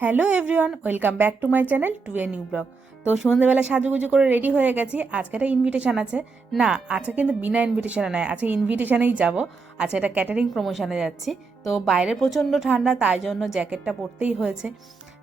Hello everyone, welcome back to my channel to a new vlog. তো সন্ধ্যেবেলা সাজুগুজু করে রেডি হয়ে গেছি। আজকে একটা ইনভিটেশান আছে। না, আজকে কিন্তু বিনা ইনভিটেশানে নয়, আজকে ইনভিটেশানেই যাব। আজকে একটা ক্যাটারিং প্রমোশনে যাচ্ছি। তো বাইরে প্রচণ্ড ঠান্ডা, তাই জন্য জ্যাকেটটা পরতেই হয়েছে।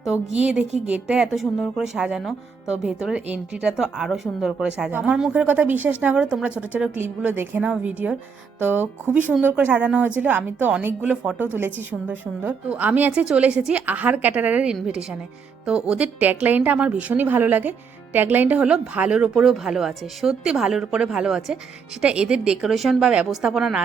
তো গিয়ে দেখি গেটটা এত সুন্দর করে সাজানো, তো ভেতরের এন্ট্রিটা তো আরও সুন্দর করে সাজানো। আমার মুখের কথা বিশ্বাস না করে তোমরা ছোটো ছোটো ক্লিপগুলো দেখে নাও ভিডিওর। তো খুবই সুন্দর করে সাজানো হয়েছিল। আমি তো অনেকগুলো ফটো তুলেছি সুন্দর সুন্দর। তো আমি আছে চলে এসেছি আহার ক্যাটারের ইনভিটেশনে তো ওদের ট্যাগলাইনটা আমার ভীষণই ভালো লাগে। ট্যাগলাইনটা হলো, ভালোর ওপরেও ভালো আছে। সত্যি ভালোর উপরে ভালো আছে, সেটা এদের ডেকোরেশন বা ব্যবস্থাপনা না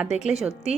দেখলে সত্যি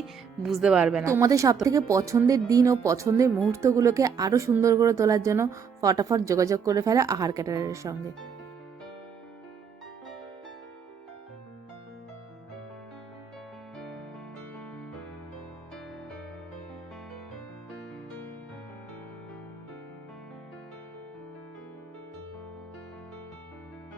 বুঝতে পারবে না। তোমাদের সব থেকে পছন্দের দিন ও পছন্দের মুহূর্তগুলোকে আরও সুন্দর করে তোলার জন্য ফটাফট যোগাযোগ করে ফেলে আহার ক্যাটারের সঙ্গে।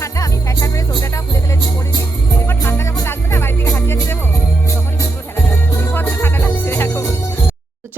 ঠান্ডা, আমি ফ্যাশন করে সোয়েটারটা খুলে ফেলেছি পরিনি এবার ঠান্ডা যখন লাগবে না, বাড়ি থেকে হাতিয়ে দেবো।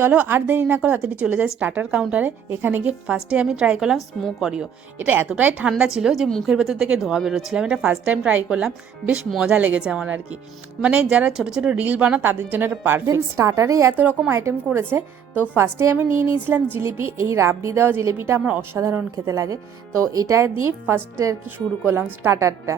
চলো আর দেরি না করে তাড়াতাড়ি চলে যাই স্টার্টার কাউন্টারে এখানে গিয়ে ফার্স্টে আমি ট্রাই করলাম স্মোক অরিও এটা এতটাই ঠান্ডা ছিল যে মুখের ভেতর থেকে ধোয়া বেরোচ্ছিলাম। এটা ফার্স্ট টাইম ট্রাই করলাম। বেশ মজা লেগেছে আমার আর কি। মানে যারা ছোট ছোট রিল বানা তাদের জন্য এটা পারফেক্ট স্টার্টারে এত রকম আইটেম করেছে, তো ফার্স্টে আমি নিয়ে নিয়েছিলাম জিলিপি। এই রাবড়ি দেওয়া জিলিপিটা আমার অসাধারণ খেতে লাগে। তো এটা দিয়ে ফার্স্টে আর কি শুরু করলাম স্টার্টারটা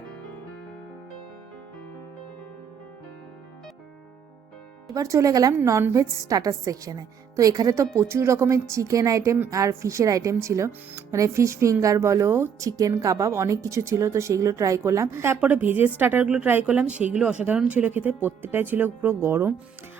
এবার চলে গেলাম ননভেজ স্টার্টার সেকশানে তো এখানে তো প্রচুর রকমের চিকেন আইটেম আর ফিশের আইটেম ছিল। মানে ফিশ ফিঙ্গার বলো চিকেন কাবাব অনেক কিছু ছিল, তো সেগুলো ট্রাই করলাম। তারপরে ভেজের স্টার্টারগুলো ট্রাই করলাম, সেগুলো অসাধারণ ছিল খেতে, প্রত্যেকটাই ছিল পুরো গরম।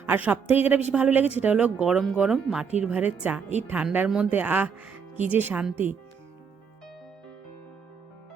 আর সব থেকে যেটা বেশি ভালো লাগে সেটা হলো গরম গরম মাটির ভারের চা। এই ঠান্ডার মধ্যে, আহ, কি যে শান্তি।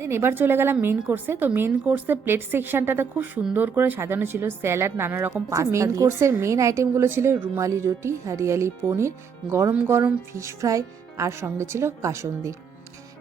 দেন এবার চলে গেলাম মেন কোর্সে তো মেন কোর্সে প্লেট সেকশনটাতে খুব সুন্দর করে সাজানো ছিল স্যালাড নানা রকম পাস্তা মেন কোর্সের মেন আইটেমগুলো ছিল রুমালি রুটি হরিয়ালি পনির গরম গরম ফিশ ফ্রাই আর সঙ্গে ছিল কাসন্দি।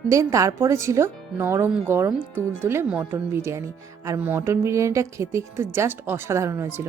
দেন তারপরে ছিল নরম গরম তুলতুলে মটন বিরিয়ানি। আর মটন বিরিয়ানিটা খেতে কিন্তু জাস্ট অসাধারণ হয়েছিল।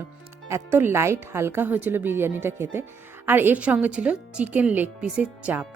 এত লাইট হালকা হয়েছিল বিরিয়ানিটা খেতে। আর এর সঙ্গে ছিল চিকেন লেগ পিসের চাপ।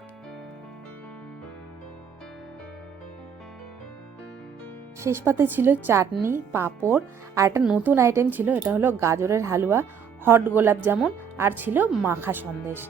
শেষ পাতে ছিল চাটনি, পাঁপড়, আর একটা নতুন আইটেম ছিল, এটা হলো গাজরের হালুয়া হট গোলাপ জামুন, আর ছিল মাখা সন্দেশ।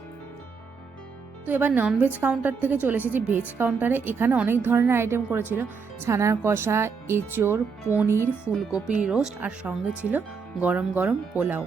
তো এবার ননভেজ কাউন্টার থেকে চলে এসেছি। ভেজ কাউন্টারে এখানে অনেক ধরনের আইটেম করেছিল। ছানার কষা, এঁচোড়, পনির, ফুলকপি রোস্ট আর সঙ্গে ছিল গরম গরম পোলাও।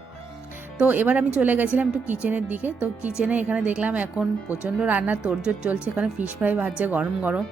তো এবার আমি চলে গেছিলাম একটু কিচেনের দিকে। তো কিচেনে এখানে দেখলাম এখন প্রচণ্ড রান্নার তোড়জোড় চলছে। এখানে ফিশ ফ্রাই ভাজছে গরম গরম।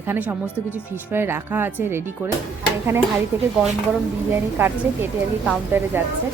এখানে সমস্ত কিছু ফিশ ফ্রাই রাখা আছে রেডি করে। আর এখানে হাঁড়ি থেকে গরম গরম বিরিয়ানি কাটছে, কেটে আর কি কাউন্টারে যাচ্ছে।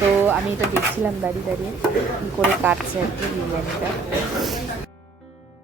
তো আমি এটা দেখছিলাম দাঁড়িয়ে দাঁড়িয়ে, কী করে কাটছে আর কি বিরিয়ানিটা।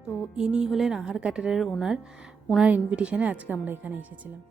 তো ইনি হলেন আহার কাটারের ওনার। ওনার ইনভিটেশনে আজকে আমরা এখানে এসেছিলাম।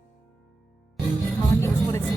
করেছি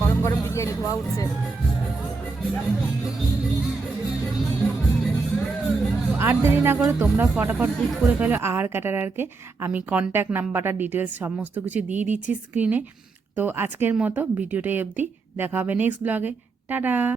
গরম গরম বিরিয়ানি ধোয়া উঠছে। আর দেরি না করে তোমরা ফটাফট বুক করে ফেলো আর ক্যাটারারকে। আমি কন্ট্যাক্ট নাম্বারটা ডিটেলস সমস্ত কিছু দিয়ে দিচ্ছি স্ক্রিনে তো আজকের মতো, ভিডিওটাই অবধি। দেখা হবে নেক্সট ব্লগে টাটা!